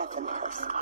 nothing personal.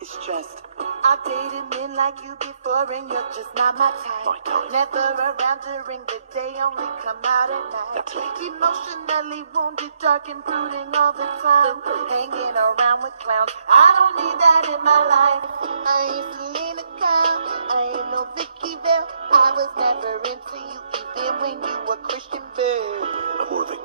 It's just I've dated men like you before, and you're just not my type. My type. Never around during the day, only come out at night. Emotionally wounded, dark and brooding all the time. Hanging around with clowns. I don't need that in my life. I ain't Selina Kyle. I ain't no Vicki Vale. I was never into you, even when you were Christian Bale. I'm more of a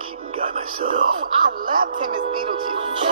Keaton guy myself. Oh, I love Timmy's Beetlejuice.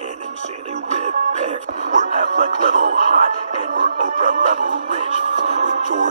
And insanely ripped pecs. We're Affleck level hot and we're Oprah level rich.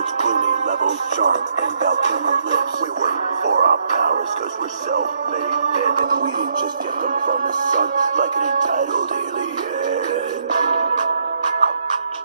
With George Clooney level charm and Val Kilmer lips. We work for our powers cause we're self-made men. And we didn't just get them from the sun like an entitled alien.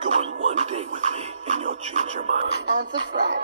Go on one day with me and you'll change your mind. And subscribe.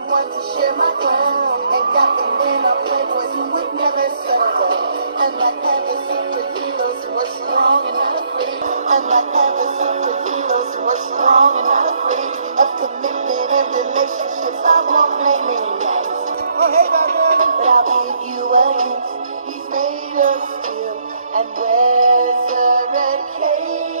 Afraid. Unlike other superheroes who are strong and not afraid of commitment and relationships. I won't name any names. Oh, hey, baby. But I'll give you a hint. He's made of steel and wears a red cape.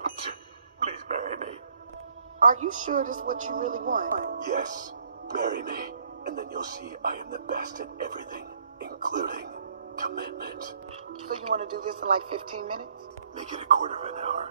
Wait. Please marry me. Are you sure this is what you really want? Yes, marry me. And then you'll see I am the best at everything, including commitment. So you want to do this in like 15 minutes? Make it a quarter of an hour.